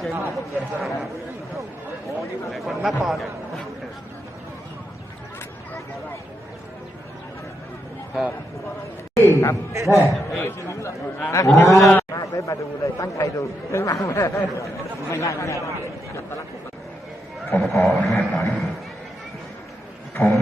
ใจมากคนมาก่อนครับครับแน่อะพี่นิวมากได้มาดูเลยตั้งใจดูไม่มาไม่ได้ไม่ได้ผมขออนุญาตหน่อยผม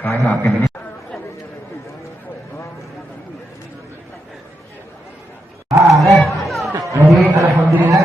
คล้ายมาเป็นนิ Ah, deh. Jadi alhamdulillah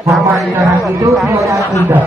pemerintahan itu yang tidak.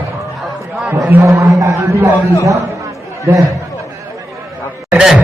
Pemerintahan itu yang tidak. Deh. Deh.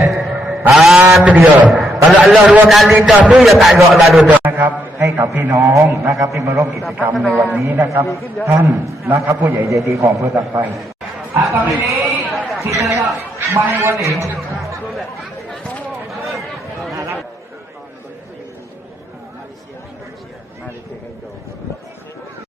Ah, itu dia. Kalau Allah dua kali dah tu ya tak agak lalu dah. นะครับให้กับพี่น้องนะครับที่มาร่วมกิจกรรมในวันนี้นะครับ ท่านนะครับผู้ใหญ่ใจดีของเพื่อตัดไฟ Atau ini kita nak main warning. มาเลเซียกับอินโด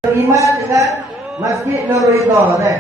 Beriman dengan Masjid Nur Ridho deh.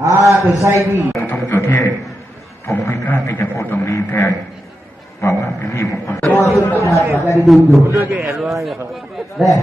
Ah, tu Saidi. ทุกประเทศผมไม่กล้าที่จะพูดตรงนี้แต่หวังว่าเป็นที่มงคล Semua tu tak jadi duduk. ด้วยแกด้วยครับ Deh.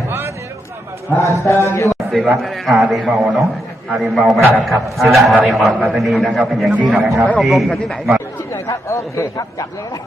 Ah, sekarang lagi ศิลป์ฮาริเมาเนาะฮาริเมามาจากครับศิลป์ฮาริเมา ปัตตานีนะครับ เป็นอย่างยิ่งนะครับไปอบที่รมกันที่ไหนมาที่ไหนครับโอเคครับจับเลยนะ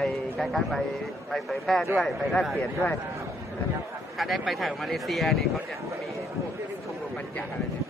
ไปใกล้ๆไปไปเผยแพร่ด้วยไปแลกเปลี่ยนด้วยนะครับถ้าได้ไปถ่ายมาเลเซียเนี่ยเขาจะมีพวกชมรมบัญจาอะไรเนี่ย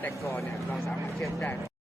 แต่ก่อนเนี่ยเราสามารถเชื่อมได้